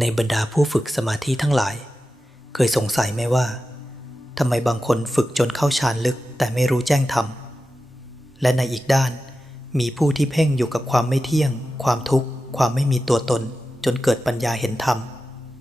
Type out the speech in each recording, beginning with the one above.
ในบรรดาผู้ฝึกสมาธิทั้งหลาย เคยสงสัยไหมว่าทำไมบางคนฝึกจนเข้าฌานลึกแต่ไม่รู้แจ้งธรรม และในอีกด้านมีผู้ที่เพ่งอยู่กับความไม่เที่ยง ความทุกข์ ความไม่มีตัวตน จนเกิดปัญญาเห็นธรรม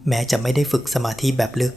แม้จะไม่ได้ฝึกสมาธิแบบลึก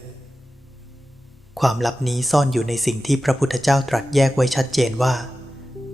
ความลับนี้ซ่อนอยู่ในสิ่งที่พระพุทธเจ้าตรัสแยกไว้ชัดเจนว่า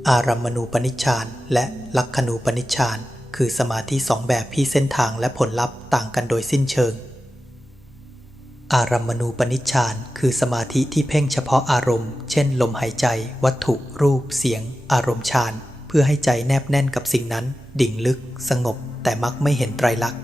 อารัมมณูปนิชฌานและลักขณูปนิชฌาน คือสมาธิสองแบบที่เส้นทางและผลลัพธ์ต่างกันโดยสิ้นเชิง อารัมมณูปนิชฌานคือสมาธิที่เพ่งเฉพาะอารมณ์ เช่น ลมหายใจ วัตถุรูป เสียง อารมณ์ฌาน เพื่อให้ใจแนบแน่นกับสิ่งนั้น ดิ่งลึก สงบ แต่มักไม่เห็นไตรลักษณ์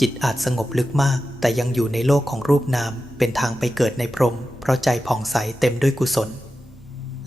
จิตอาจสงบลึกมาก แต่ยังอยู่ในโลกของรูปนาม เป็นทางไปเกิดในพรม เพราะใจผ่องใสเต็มด้วยกุศล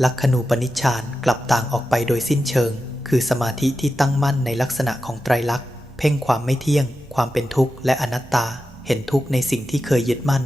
ลักขณูปนิชฌานกลับต่างออกไปโดยสิ้นเชิง คือสมาธิที่ตั้งมั่นในลักษณะของไตรลักษณ์ เพ่งความไม่เที่ยง ความเป็นทุกข์และอนัตตา เห็นทุกข์ในสิ่งที่เคยยึดมั่น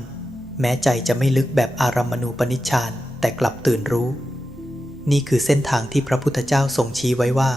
แม้ใจจะไม่ลึกแบบอารัมมณูปนิชฌานแต่กลับตื่นรู้ นี่คือเส้นทางที่พระพุทธเจ้าทรงชี้ไว้ว่า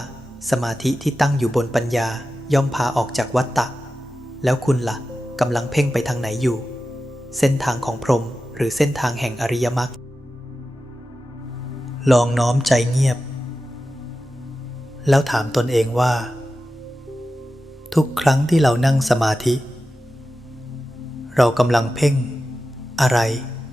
สมาธิที่ตั้งอยู่บนปัญญาย่อมพาออกจากวัฏฏะแล้วคุณละ่ะกำลังเพ่งไปทางไหนอยู่ เส้นทางของพรหมหรือเส้นทางแห่งอริยมรรคลองน้อมใจเงียบ แล้วถามตนเองว่า ทุกครั้งที่เรานั่งสมาธิ เรากำลังเพ่ง อะไร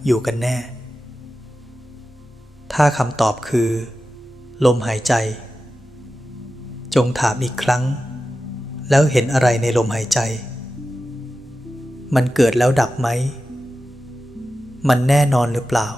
อยู่กันแน่ ถ้าคำตอบคือ ลมหายใจ จงถามอีกครั้ง แล้วเห็นอะไรในลมหายใจ มันเกิดแล้วดับไหม มันแน่นอนหรือเปล่า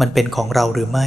มันเป็นของเราหรือไม่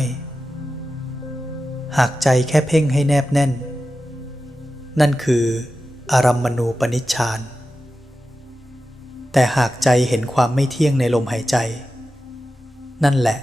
หากใจแค่เพ่งให้แนบแน่น นั่นคืออารัมมณูปนิชฌาน แต่หากใจเห็นความไม่เที่ยงในลมหายใจ นั่นแหละ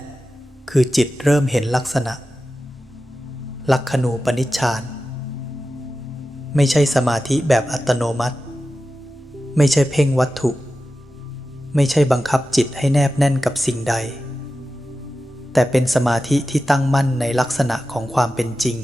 คือจิตเริ่มเห็นลักษณะ ลักขณูปนิชฌาน ไม่ใช่สมาธิแบบอัตโนมัติ ไม่ใช่เพ่งวัตถุ ไม่ใช่บังคับจิตให้แนบแน่นกับสิ่งใด แต่เป็นสมาธิที่ตั้งมั่นในลักษณะของความเป็นจริง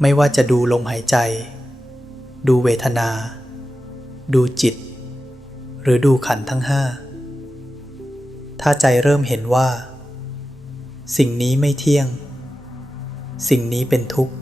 ไม่ว่าจะดูลมหายใจ ดูเวทนา ดูจิต หรือดูขันทั้งห้า ถ้าใจเริ่มเห็นว่า สิ่งนี้ไม่เที่ยง สิ่งนี้เป็นทุกข์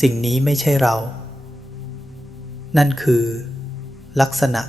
สิ่งนี้ไม่ใช่เรา นั่นคือ ลักษณะ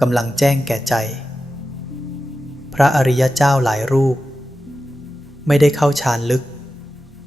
กำลังแจ้งแก่ใจ พระอริยเจ้าหลายรูป ไม่ได้เข้าฌานลึก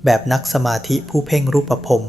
แบบนักสมาธิผู้เพ่งรูปภพ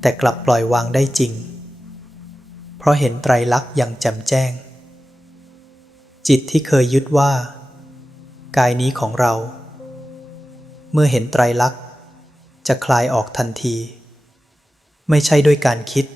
แต่กลับปล่อยวางได้จริง เพราะเห็นไตรลักษณ์อย่างแจ่มแจ้ง จิตที่เคยยึดว่า กายนี้ของเรา เมื่อเห็นไตรลักษณ์จะคลายออกทันที ไม่ใช่ด้วยการคิด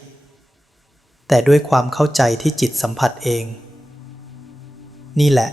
แต่ด้วยความเข้าใจที่จิตสัมผัสเอง นี่แหละ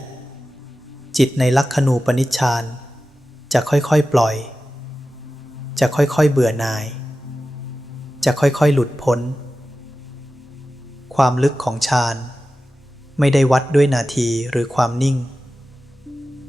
จิตในลักขณูปนิชฌานจะค่อยๆปล่อย จะค่อยๆเบื่อหน่าย จะค่อยๆหลุดพ้น ความลึกของฌานไม่ได้วัดด้วยนาทีหรือความนิ่ง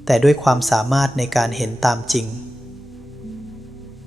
แต่ด้วยความสามารถในการเห็นตามจริง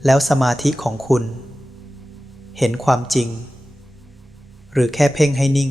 แล้วสมาธิของคุณ เห็นความจริง หรือแค่เพ่งให้นิ่ง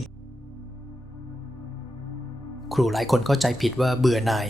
ครูหลายคนเข้าใจผิดว่าเบื่อหน่าย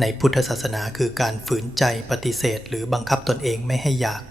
ในพุทธศาสนาคือการฝืนใจปฏิเสธหรือบังคับตนเองไม่ให้อยาก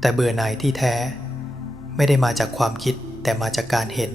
แต่เบื่อหน่ายที่แท้ ไม่ได้มาจากความคิดแต่มาจากการเห็น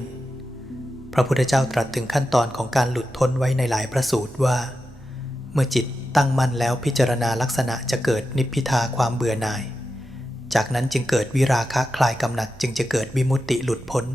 พระพุทธเจ้าตรัสถึงขั้นตอนของการหลุดพ้นไว้ในหลายพระสูตรว่า เมื่อจิตตั้งมั่นแล้วพิจารณาลักษณะจะเกิดนิพพิทาความเบื่อหน่าย จากนั้นจึงเกิดวิราคะคลายกำหนัดจึงจะเกิดวิมุตติหลุดพ้น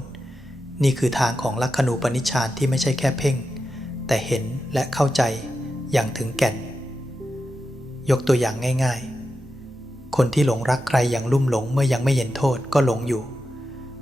นี่คือทางของลักขณูปนิชฌานที่ไม่ใช่แค่เพ่ง แต่เห็นและเข้าใจ อย่างถึงแก่น ยกตัวอย่างง่าย ๆ คนที่หลงรักใครอย่างลุ่มหลงเมื่อยังไม่เห็นโทษก็หลงอยู่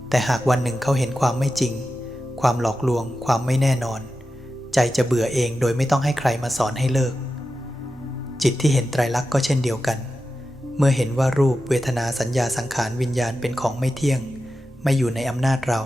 แต่หากวันหนึ่งเขาเห็นความไม่จริง ความหลอกลวง ความไม่แน่นอน ใจจะเบื่อเองโดยไม่ต้องให้ใครมาสอนให้เลิก จิตที่เห็นไตรลักษณ์ก็เช่นเดียวกัน เมื่อเห็นว่ารูปเวทนาสัญญาสังขารวิญญาณเป็นของไม่เที่ยง ไม่อยู่ในอำนาจเรา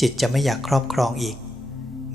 จิตจะไม่อยากครอบครองอีก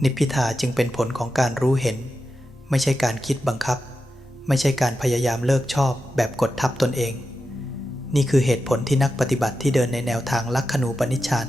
นิพพิทาจึงเป็นผลของการรู้เห็น ไม่ใช่การคิดบังคับ ไม่ใช่การพยายามเลิกชอบแบบกดทับตนเอง นี่คือเหตุผลที่นักปฏิบัติที่เดินในแนวทางลักขณูปนิชฌาน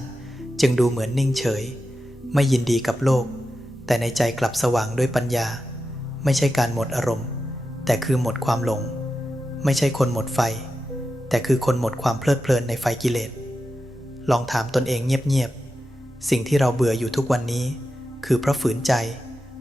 จึงดูเหมือนนิ่งเฉย ไม่ยินดีกับโลก แต่ในใจกลับสว่างด้วยปัญญา ไม่ใช่การหมดอารมณ์ แต่คือหมดความหลง ไม่ใช่คนหมดไฟ แต่คือคนหมดความเพลิดเพลินในไฟกิเลสลองถามตนเองเงียบๆสิ่งที่เราเบื่ออยู่ทุกวันนี้ คือเพราะฝืนใจ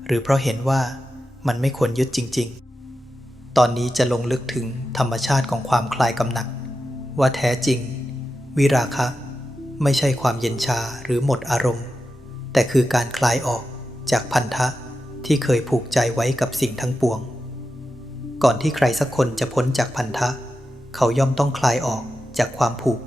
หรือเพราะเห็นว่า มันไม่ควรยึดจริง ๆ ตอนนี้จะลงลึกถึงธรรมชาติของความคลายกำหนัด ว่าแท้จริง วิราคะ ไม่ใช่ความเย็นชาหรือหมดอารมณ์ แต่คือการคลายออกจากพันธะที่เคยผูกใจไว้กับสิ่งทั้งปวง ก่อนที่ใครสักคนจะพ้นจากพันธะ เขาย่อมต้องคลายออกจากความผูก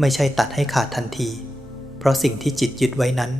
ไม่ใช่ตัดให้ขาดทันที เพราะสิ่งที่จิตยึดไว้นั้น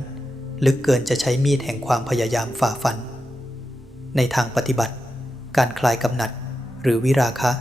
ลึกเกินจะใช้มีดแห่งความพยายามฝ่าฟัน ในทางปฏิบัติ การคลายกำหนัด หรือวิราคะ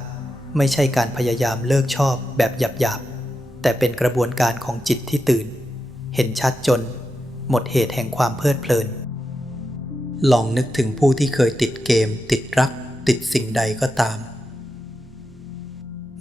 ไม่ใช่การพยายามเลิกชอบแบบหยาบๆ แต่เป็นกระบวนการของจิตที่ตื่น เห็นชัดจน หมดเหตุแห่งความเพลิดเพลิน ลองนึกถึงผู้ที่เคยติดเกม ติดรัก ติดสิ่งใดก็ตาม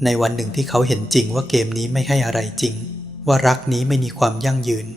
ในวันหนึ่งที่เขาเห็นจริงว่าเกมนี้ไม่ให้อะไรจริง ว่ารักนี้ไม่มีความยั่งยืน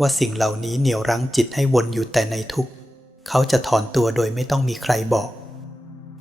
ว่าสิ่งเหล่านี้เหนี่ยวรั้งจิตให้วนอยู่แต่ในทุกข์ เขาจะถอนตัวโดยไม่ต้องมีใครบอก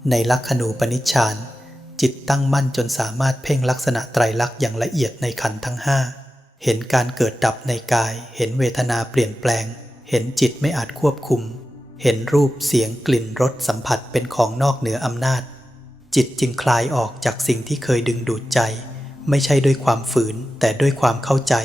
ในลักขณูปนิชฌานจิตตั้งมั่นจนสามารถเพ่งลักษณะไตรลักษณ์อย่างละเอียดในขันธ์ทั้งห้าเห็นการเกิดดับในกาย เห็นเวทนาเปลี่ยนแปลง เห็นจิตไม่อาจควบคุม เห็นรูปเสียงกลิ่นรสสัมผัสเป็นของนอกเหนืออำนาจ จิตจึงคลายออกจากสิ่งที่เคยดึงดูดใจ ไม่ใช่ด้วยความฝืนแต่ด้วยความเข้าใจ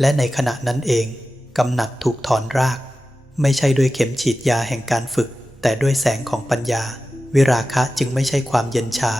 และในขณะนั้นเองกำหนัดถูกถอนราก ไม่ใช่ด้วยเข็มฉีดยาแห่งการฝึก แต่ด้วยแสงของปัญญา วิราคะจึงไม่ใช่ความเย็นชา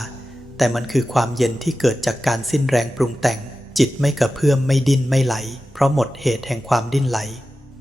แต่มันคือความเย็นที่เกิดจากการสิ้นแรงปรุงแต่ง จิตไม่กระเพื่อมไม่ดิ้นไม่ไหล เพราะหมดเหตุแห่งความดิ้นไหล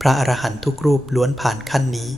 พระอรหันตุกรูปล้วนผ่านขั้นนี้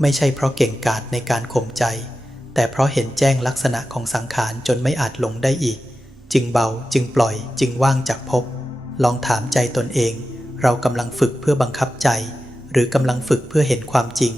ไม่ใช่เพราะเก่งกาจในการข่มใจ แต่เพราะเห็นแจ้งลักษณะของสังขารจนไม่อาจหลงได้อีก จึงเบาจึงปล่อยจึงว่างจากภพลองถามใจตนเอง เรากำลังฝึกเพื่อบังคับใจ หรือกำลังฝึกเพื่อเห็นความจริง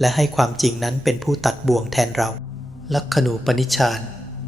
และให้ความจริงนั้นเป็นผู้ตัดบ่วงแทนเรา ลักขณูปนิชาน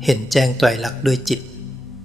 เห็นแจ้งไตรลักษณ์ด้วยจิต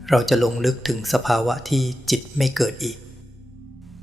เราจะลงลึกถึงสภาวะที่จิตไม่เกิดอีก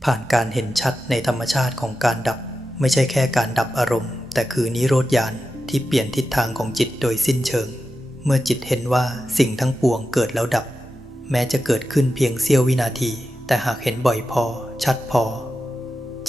ผ่านการเห็นชัดในธรรมชาติของการดับ ไม่ใช่แค่การดับอารมณ์ แต่คือนิโรธญาณที่เปลี่ยนทิศทางของจิตโดยสิ้นเชิง เมื่อจิตเห็นว่าสิ่งทั้งปวงเกิดแล้วดับ แม้จะเกิดขึ้นเพียงเสี้ยววินาที แต่หากเห็นบ่อยพอ ชัดพอ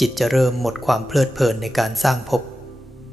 จิตจะเริ่มหมดความเพลิดเพลินในการสร้างภพ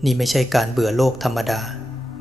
นี่ไม่ใช่การเบื่อโลกธรรมดา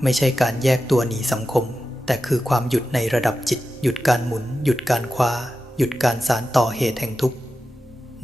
ไม่ใช่การแยกตัวหนีสังคม แต่คือความหยุดในระดับจิต หยุดการหมุน หยุดการคว้า หยุดการสารต่อเหตุแห่งทุกข์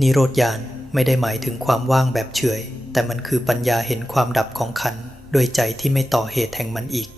นิโรธญาณไม่ได้หมายถึงความว่างแบบเฉย แต่มันคือปัญญาเห็นความดับของขันด้วยใจที่ไม่ต่อเหตุแห่งมันอีก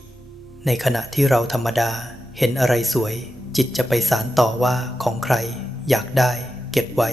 ในขณะที่เราธรรมดาเห็นอะไรสวย จิตจะไปสารต่อว่าของใคร อยากได้ เก็บไว้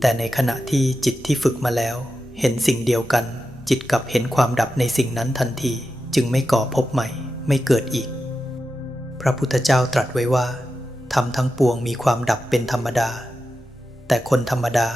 แต่ในขณะที่จิตที่ฝึกมาแล้ว เห็นสิ่งเดียวกัน จิตกลับเห็นความดับในสิ่งนั้นทันที จึงไม่ก่อพบใหม่ ไม่เกิดอีก พระพุทธเจ้าตรัสไว้ว่าทำทั้งปวงมีความดับเป็นธรรมดา แต่คนธรรมดา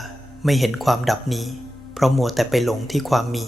ไม่เห็นความดับนี้ เพราะมัวแต่ไปหลงที่ความมี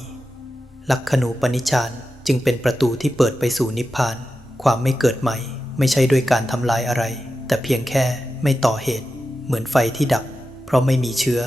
ลักขณูปนิชานจึงเป็นประตูที่เปิดไปสู่นิพพาน ความไม่เกิดใหม่ ไม่ใช่ด้วยการทำลายอะไร แต่เพียงแค่ไม่ต่อเหตุ เหมือนไฟที่ดับ เพราะไม่มีเชื้อ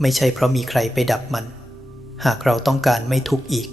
ไม่ใช่เพราะมีใครไปดับมัน หากเราต้องการไม่ทุกข์อีก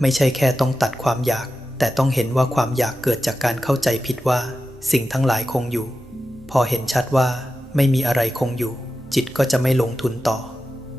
ไม่ใช่แค่ต้องตัดความอยาก แต่ต้องเห็นว่าความอยากเกิดจากการเข้าใจผิดว่า สิ่งทั้งหลายคงอยู่ พอเห็นชัดว่าไม่มีอะไรคงอยู่ จิตก็จะไม่ลงทุนต่อ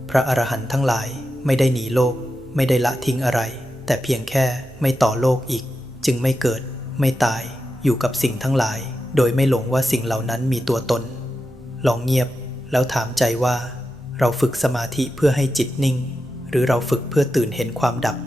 พระอรหันต์ทั้งหลายไม่ได้หนีโลก ไม่ได้ละทิ้งอะไร แต่เพียงแค่ไม่ต่อโลกอีก จึงไม่เกิด ไม่ตาย อยู่กับสิ่งทั้งหลาย โดยไม่หลงว่าสิ่งเหล่านั้นมีตัวตน ลองเงียบ แล้วถามใจว่า เราฝึกสมาธิเพื่อให้จิตนิ่ง หรือเราฝึกเพื่อตื่นเห็นความดับ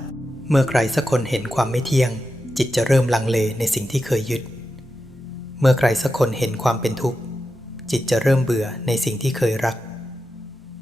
เมื่อใครสักคนเห็นความไม่เที่ยง จิตจะเริ่มลังเลในสิ่งที่เคยยึด เมื่อใครสักคนเห็นความเป็นทุกข์ จิตจะเริ่มเบื่อในสิ่งที่เคยรัก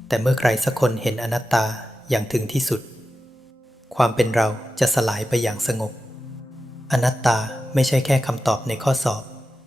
แต่เมื่อใครสักคนเห็นอนัตตาอย่างถึงที่สุด ความเป็นเราจะสลายไปอย่างสงบ อนัตตาไม่ใช่แค่คำตอบในข้อสอบ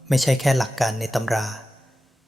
ไม่ใช่แค่หลักการในตำรา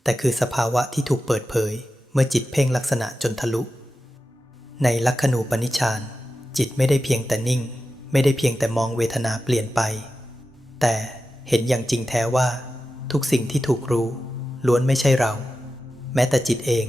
แต่คือสภาวะที่ถูกเปิดเผยเมื่อจิตเพ่งลักษณะจนทะลุ ในลักขณูปนิชานจิตไม่ได้เพียงแต่นิ่ง ไม่ได้เพียงแต่มองเวทนาเปลี่ยนไป แต่เห็นอย่างจริงแท้ว่า ทุกสิ่งที่ถูกรู้ ล้วนไม่ใช่เรา แม้แต่จิตเอง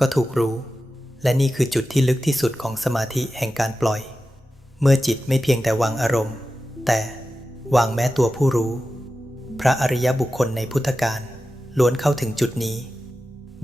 ก็ถูกรู้ และนี่คือจุดที่ลึกที่สุดของสมาธิแห่งการปล่อย เมื่อจิตไม่เพียงแต่วางอารมณ์ แต่วางแม้ตัวผู้รู้ พระอริยบุคคลในพุทธการ ล้วนเข้าถึงจุดนี้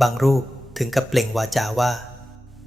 บางรูปถึงกับเปล่งวาจาว่า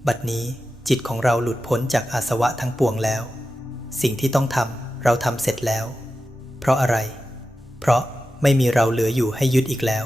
บัดนี้จิตของเราหลุดพ้นจากอาสวะทั้งปวงแล้ว สิ่งที่ต้องทำเราทำเสร็จแล้ว เพราะอะไร เพราะไม่มีเราเหลืออยู่ให้ยึดอีกแล้ว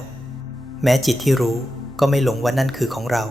แม้จิตที่รู้ก็ไม่หลงว่านั่นคือของเรา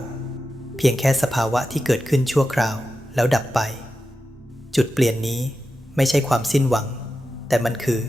เพียงแค่สภาวะที่เกิดขึ้นชั่วคราวแล้วดับไป จุดเปลี่ยนนี้ไม่ใช่ความสิ้นหวัง แต่มันคือ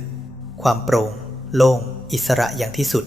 ความโปร่ง โล่ง อิสระอย่างที่สุด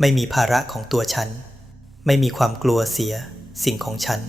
ไม่มีภาระของตัวฉัน ไม่มีความกลัวเสีย สิ่งของฉัน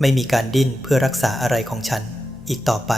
ไม่มีการดิ้นเพื่อรักษาอะไรของฉัน อีกต่อไป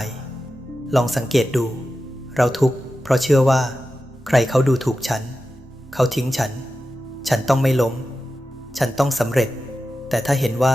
ลองสังเกตดู เราทุกข์เพราะเชื่อว่า ใครเขาดูถูกฉัน เขาทิ้งฉัน ฉันต้องไม่ล้ม ฉันต้องสำเร็จ แต่ถ้าเห็นว่า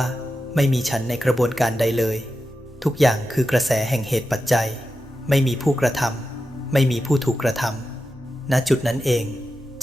ไม่มีฉันในกระบวนการใดเลย ทุกอย่างคือกระแสแห่งเหตุปัจจัย ไม่มีผู้กระทำไม่มีผู้ถูกกระทำณจุดนั้นเอง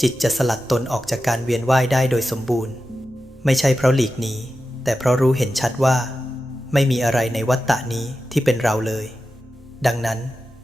จิตจะสลัดตนออกจากการเวียนว่ายได้โดยสมบูรณ์ ไม่ใช่เพราะหลีกหนีแต่เพราะรู้เห็นชัดว่า ไม่มีอะไรในวัฏฏะนี้ที่เป็นเราเลย ดังนั้น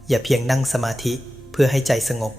อย่าเพียงนั่งสมาธิเพื่อให้ใจสงบ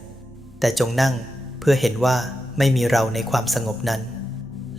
แต่จงนั่งเพื่อเห็นว่าไม่มีเราในความสงบนั้น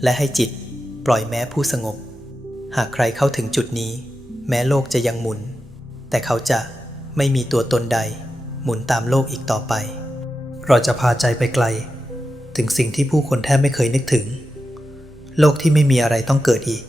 และให้จิตปล่อยแม้ผู้สงบ หากใครเข้าถึงจุดนี้ แม้โลกจะยังหมุน แต่เขาจะไม่มีตัวตนใด หมุนตามโลกอีกต่อไป เราจะพาใจไปไกล ถึงสิ่งที่ผู้คนแทบไม่เคยนึกถึง โลกที่ไม่มีอะไรต้องเกิดอีก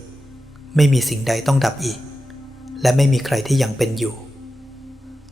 ไม่มีสิ่งใดต้องดับอีก และไม่มีใครที่ยังเป็นอยู่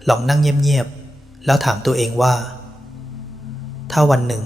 ลองนั่งเงียบๆแล้วถามตัวเองว่า ถ้าวันหนึ่ง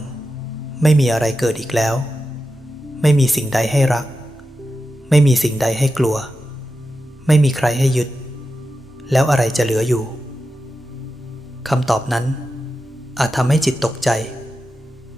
ไม่มีอะไรเกิดอีกแล้ว ไม่มีสิ่งใดให้รัก ไม่มีสิ่งใดให้กลัว ไม่มีใครให้ยึด แล้วอะไรจะเหลืออยู่คำตอบนั้นอาจทำให้จิตตกใจ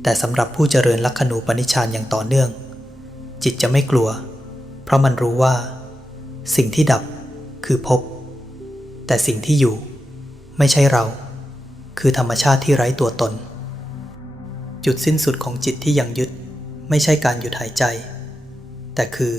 แต่สำหรับผู้เจริญลักขณูปนิชานอย่างต่อเนื่อง จิตจะไม่กลัว เพราะมันรู้ว่า สิ่งที่ดับคือภพแต่สิ่งที่อยู่ ไม่ใช่เรา คือธรรมชาติที่ไร้ตัวตน จุดสิ้นสุดของจิตที่ยังยึด ไม่ใช่การหยุดหายใจ แต่คือ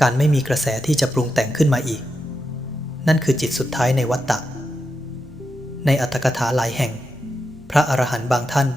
การไม่มีกระแสที่จะปรุงแต่งขึ้นมาอีก นั่นคือจิตสุดท้ายในวัฏฏะในอัตถกถาหลายแห่ง พระอรหันต์บางท่าน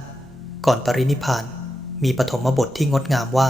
ก่อนปรินิพานมีปฐมบทที่งดงามว่า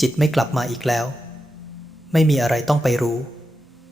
จิตไม่กลับมาอีกแล้ว ไม่มีอะไรต้องไปรู้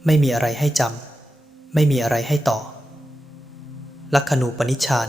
ไม่มีอะไรให้จำไม่มีอะไรให้ต่อ ลักขณูปนิชฌาน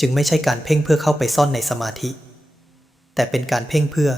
จึงไม่ใช่การเพ่งเพื่อเข้าไปซ่อนในสมาธิ แต่เป็นการเพ่งเพื่อ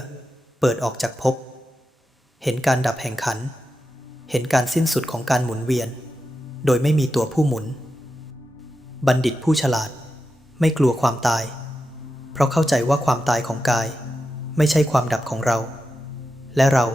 เปิดออกจากภพเห็นการดับแห่งขัน เห็นการสิ้นสุดของการหมุนเวียน โดยไม่มีตัวผู้หมุน บัณฑิตผู้ฉลาดไม่กลัวความตาย ราะเข้าใจว่าความตายของกาย ไม่ใช่ความดับของเรา และเรา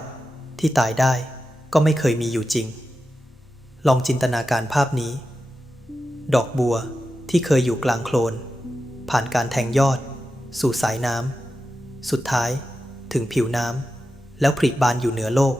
ที่ตายได้ก็ไม่เคยมีอยู่จริง ลองจินตนาการภาพนี้ ดอกบัวที่เคยอยู่กลางโคลน ผ่านการแทงยอด สู่สายน้ำสุดท้ายถึงผิวน้ำแล้วผลิบานอยู่เหนือโลก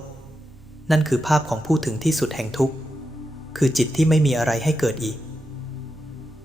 นั่นคือภาพของผู้ถึงที่สุดแห่งทุกข์ คือจิตที่ไม่มีอะไรให้เกิดอีก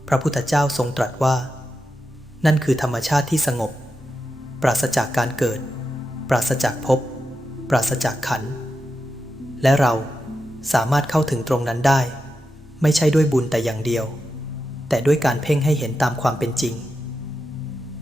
พระพุทธเจ้าทรงตรัสว่า นั่นคือธรรมชาติที่สงบ ปราศจากการเกิด ปราศจากภพ ปราศจากขัน และเราสามารถเข้าถึงตรงนั้นได้ ไม่ใช่ด้วยบุญแต่อย่างเดียว แต่ด้วยการเพ่งให้เห็นตามความเป็นจริง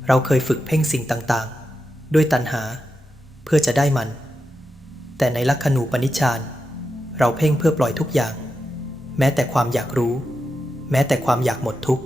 เราเคยฝึกเพ่งสิ่งต่างๆ ด้วยตัณหา เพื่อจะได้มัน แต่ในลักขณูปนิชฌาน เราเพ่งเพื่อปล่อยทุกอย่าง แม้แต่ความอยากรู้ แม้แต่ความอยากหมดทุกข์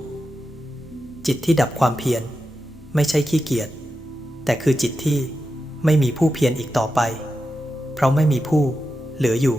จิตที่ดับความเพียร ไม่ใช่ขี้เกียจ แต่คือจิตที่ไม่มีผู้เพียรอีกต่อไป เพราะไม่มีผู้เหลืออยู่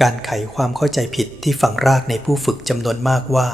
การไขความเข้าใจผิดที่ฝังรากในผู้ฝึกจำนวนมากว่า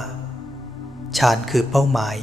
ฌานคือเป้าหมาย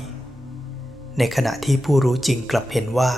ในขณะที่ผู้รู้จริงกลับเห็นว่า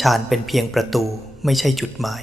ฌานเป็นเพียงประตูไม่ใช่จุดหมาย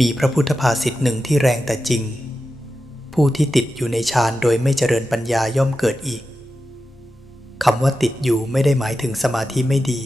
มีพระพุทธภาษิตหนึ่งที่แรงแต่จริง ผู้ที่ติดอยู่ในฌานโดยไม่เจริญปัญญาย่อมเกิดอีก คำว่าติดอยู่ไม่ได้หมายถึงสมาธิไม่ดี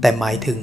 แต่หมายถึง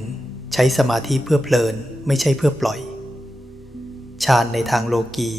ใช้สมาธิเพื่อเพลินไม่ใช่เพื่อปล่อย ฌานในทางโลกี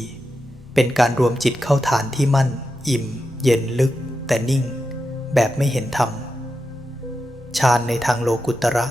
เป็นการรวมจิตเข้าฐานที่มั่น อิ่ม เย็นลึก แต่นิ่ง แบบไม่เห็นธรรมฌานในทางโลกุตระ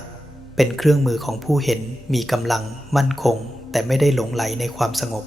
เป็นเครื่องมือของผู้เห็นมีกำลังมั่นคง แต่ไม่ได้หลงไหลในความสงบ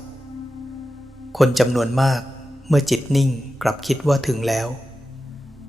คนจำนวนมากเมื่อจิตนิ่งกลับคิดว่าถึงแล้ว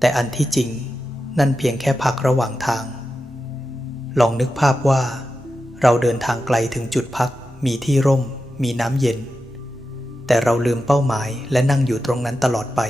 แต่อันที่จริงนั่นเพียงแค่พักระหว่างทาง ลองนึกภาพว่า เราเดินทางไกลถึงจุดพัก มีที่ร่ม มีน้ำเย็น แต่เราลืมเป้าหมายและนั่งอยู่ตรงนั้นตลอดไป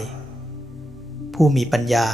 ผู้มีปัญญา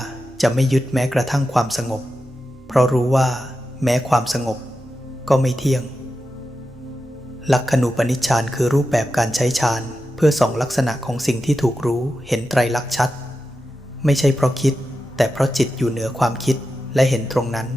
จะไม่ยึดแม้กระทั่งความสงบ เพราะรู้ว่า แม้ความสงบ ก็ไม่เที่ยง ลักขณูปนิชฌานคือรูปแบบการใช้ฌานเพื่อส่องลักษณะของสิ่งที่ถูกรู้เห็นไตรลักษณ์ชัด ไม่ใช่เพราะคิด แต่เพราะจิตอยู่เหนือความคิดและเห็นตรงนั้น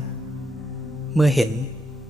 เมื่อเห็น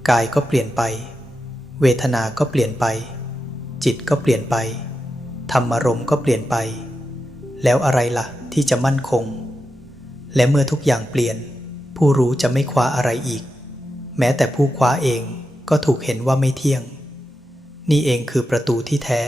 กายก็เปลี่ยนไป เวทนาก็เปลี่ยนไป จิตก็เปลี่ยนไป ธรรมารมณ์ก็เปลี่ยนไป แล้วอะไรล่ะที่จะมั่นคง และเมื่อทุกอย่างเปลี่ยน ผู้รู้จะไม่คว้าอะไรอีก แม้แต่ผู้คว้าเองก็ถูกเห็นว่าไม่เที่ยง นี่เองคือประตูที่แท้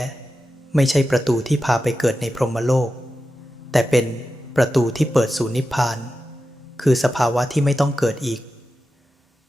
ไม่ใช่ประตูที่พาไปเกิดในพรหมโลก แต่เป็น ประตูที่เปิดสู่นิพพาน คือสภาวะที่ไม่ต้องเกิดอีก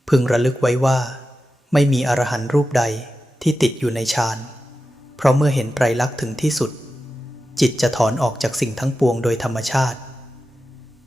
พึงระลึกไว้ว่า ไม่มีอรหันต์รูปใดที่ติดอยู่ในฌาน เพราะเมื่อเห็นไตรลักษณ์ถึงที่สุด จิตจะถอนออกจากสิ่งทั้งปวงโดยธรรมชาติ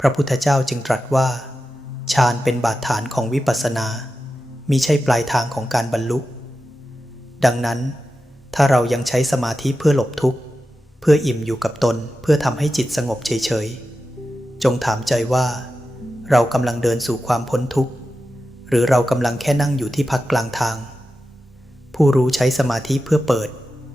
พระพุทธเจ้าจึงตรัสว่าฌานเป็นบาดฐานของวิปัสสนามิใช่ปลายทางของการบรรลุ ดังนั้น ถ้าเรายังใช้สมาธิเพื่อหลบทุกข์ เพื่ออิ่มอยู่กับตนเพื่อทำให้จิตสงบเฉยๆ จงถามใจว่า เรากำลังเดินสู่ความพ้นทุกข์ หรือเรากำลังแค่นั่งอยู่ที่พักกลางทาง ผู้รู้ใช้สมาธิเพื่อเปิด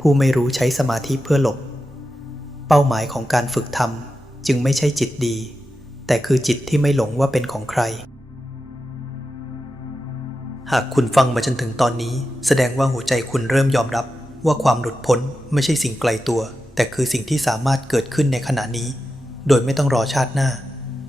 ผู้ไม่รู้ใช้สมาธิเพื่อหลบ เป้าหมายของการฝึกธรรมจึงไม่ใช่จิตดี แต่คือจิตที่ไม่หลงว่าเป็นของใคร หากคุณฟังมาจนถึงตอนนี้ แสดงว่าหัวใจคุณเริ่มยอมรับว่าความหลุดพ้นไม่ใช่สิ่งไกลตัว แต่คือสิ่งที่สามารถเกิดขึ้นในขณะนี้ โดยไม่ต้องรอชาติหน้า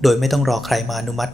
โดยไม่ต้องรอใครมาอนุมัติ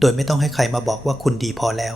โดยไม่ต้องให้ใครมาบอกว่าคุณดีพอแล้ว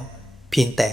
เพียงแต่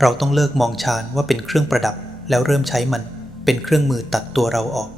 เราต้องเลิกมองฌานว่าเป็นเครื่องประดับแล้วเริ่มใช้มันเป็นเครื่องมือตัดตัวเราออก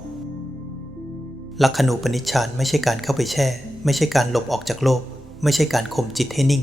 ลักขณูปนิชฌานไม่ใช่การเข้าไปแช่ ไม่ใช่การหลบออกจากโลก ไม่ใช่การข่มจิตให้นิ่ง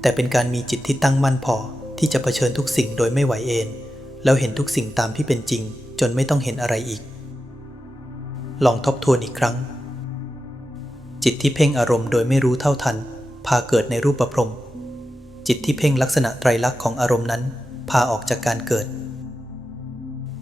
แต่เป็นการมีจิตที่ตั้งมั่นพอที่จะเผชิญทุกสิ่งโดยไม่ไหวเอนแล้วเห็นทุกสิ่งตามที่เป็นจริง จนไม่ต้องเห็นอะไรอีก ลองทบทวนอีกครั้ง จิตที่เพ่งอารมณ์โดยไม่รู้เท่าทัน พาเกิดในรูปประพรมจิตที่เพ่งลักษณะไตรลักษณ์ของอารมณ์นั้น พาออกจากการเกิด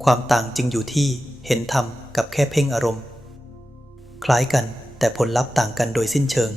ความต่างจึงอยู่ที่เห็นธรรมกับแค่เพ่งอารมณ์ คล้ายกันแต่ผลลัพธ์ต่างกันโดยสิ้นเชิง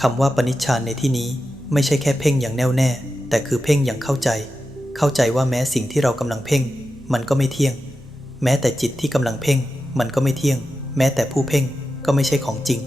คำว่าปณิชฌานในที่นี้ไม่ใช่แค่เพ่งอย่างแน่วแน่ แต่คือเพ่งอย่างเข้าใจ เข้าใจว่าแม้สิ่งที่เรากำลังเพ่ง มันก็ไม่เที่ยง แม้แต่จิตที่กำลังเพ่ง มันก็ไม่เที่ยง แม้แต่ผู้เพ่งก็ไม่ใช่ของจริง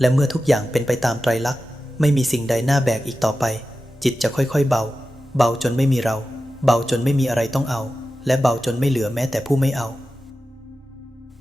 และเมื่อทุกอย่างเป็นไปตามไตรลักษณ์ไม่มีสิ่งใดหน้าแบกอีกต่อไป จิตจะค่อยๆเบา เบาจนไม่มีเรา เบาจนไม่มีอะไรต้องเอา และเบาจนไม่เหลือแม้แต่ผู้ไม่เอา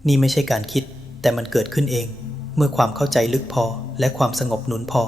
นี่ไม่ใช่การคิด แต่มันเกิดขึ้นเอง เมื่อความเข้าใจลึกพอและความสงบหนุนพอ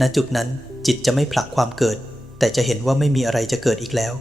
ณจุดนั้นจิตจะไม่ผลักความเกิด แต่จะเห็นว่าไม่มีอะไรจะเกิดอีกแล้ว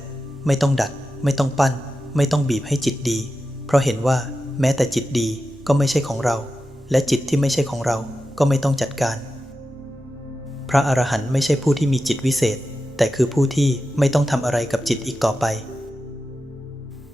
ไม่ต้องดัด ไม่ต้องปั้น ไม่ต้องบีบให้จิตดี เพราะเห็นว่าแม้แต่จิตดีก็ไม่ใช่ของเรา และจิตที่ไม่ใช่ของเราก็ไม่ต้องจัดการ พระอรหันต์ไม่ใช่ผู้ที่มีจิตวิเศษ แต่คือผู้ที่ไม่ต้องทำอะไรกับจิตอีกต่อไป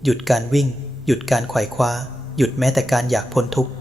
หยุดการวิ่ง หยุดการไขว่คว้า หยุดแม้แต่การอยากพ้นทุกข์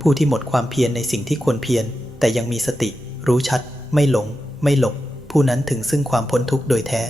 ผู้ที่หมดความเพียรในสิ่งที่ควรเพียรแต่ยังมีสติ รู้ชัด ไม่หลง ไม่หลบ ผู้นั้นถึงซึ่งความพ้นทุกข์โดยแท้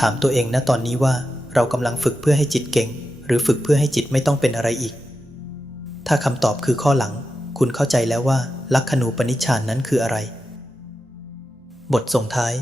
ถามตัวเองณตอนนี้ว่าเรากำลังฝึกเพื่อให้จิตเก่ง หรือฝึกเพื่อให้จิตไม่ต้องเป็นอะไรอีก ถ้าคำตอบคือข้อหลัง คุณเข้าใจแล้วว่าลักขณูปนิชฌานนั้นคืออะไร บทส่งท้าย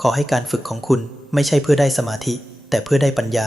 ขอให้การฝึกของคุณไม่ใช่เพื่อได้สมาธิ แต่เพื่อได้ปัญญา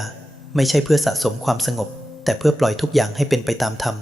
ไม่ใช่เพื่อสะสมความสงบ แต่เพื่อปล่อยทุกอย่างให้เป็นไปตามธรรม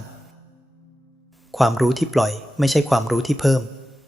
ความรู้ที่ปล่อยไม่ใช่ความรู้ที่เพิ่ม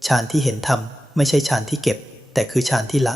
ฌานที่เห็นธรรม ไม่ใช่ฌานที่เก็บ แต่คือฌานที่ละ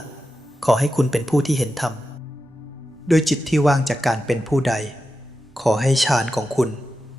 ขอให้คุณเป็นผู้ที่เห็นธรรมด้วยจิตที่ว่างจากการเป็นผู้ใด ขอให้ฌานของคุณ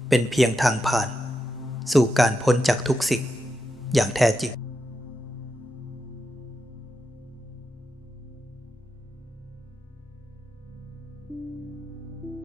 เป็นเพียงทางผ่าน สู่การพ้นจากทุกสิ่ง อย่างแท้จริง